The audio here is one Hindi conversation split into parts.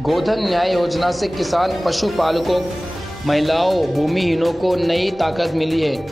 गोधन न्याय योजना से किसान, पशुपालकों, महिलाओं, भूमिहीनों को नई ताकत मिली है।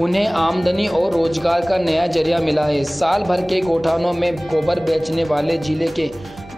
उन्हें आमदनी और रोज़गार का नया ज़रिया मिला है। साल भर के गोठानों में गोबर बेचने वाले ज़िले के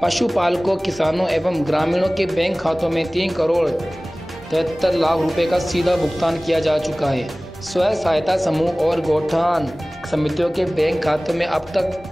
पशुपालकों, किसानों एवं ग्रामीणों के बैंक खातों में तीन करोड़ तिहत्तर लाख रुपए का सीधा भुगतान किया जा चुका है। स्वयं सहायता समूह और गोठान समितियों के बैंक खातों में अब तक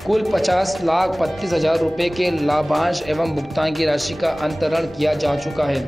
कुल 50 लाख बत्तीस हज़ार रुपये के लाभांश एवं भुगतान की राशि का अंतरण किया जा चुका है।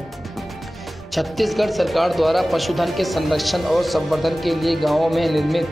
छत्तीसगढ़ सरकार द्वारा पशुधन के संरक्षण और संवर्धन के लिए गाँवों में निर्मित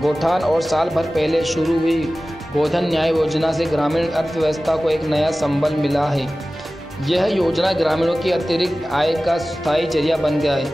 गोठान और साल भर पहले शुरू हुई गोधन न्याय योजना से ग्रामीण अर्थव्यवस्था को एक नया संबल मिला है। यह योजना ग्रामीणों की अतिरिक्त आय का स्थायी ज़रिया बन गया है।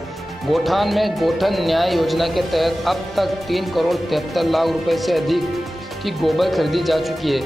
गोठान में गोठन न्याय योजना के तहत अब तक तीन करोड़ तिहत्तर लाख रुपए से अधिक की गोबर खरीदी जा चुकी है।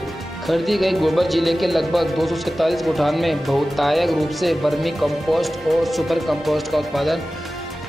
खरीदी गई गोबर ज़िले के लगभग दो सौ सैंतालीस गोठान में बहुतायक रूप से वर्मी कंपोस्ट और सुपर कंपोस्ट का उत्पादन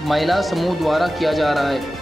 महिला समूह द्वारा किया जा रहा है।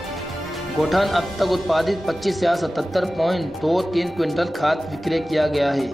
गोठान अब तक उत्पादित 25 या सतहत्तर पॉइंट दो तीन क्विंटल खाद विक्रय किया गया है।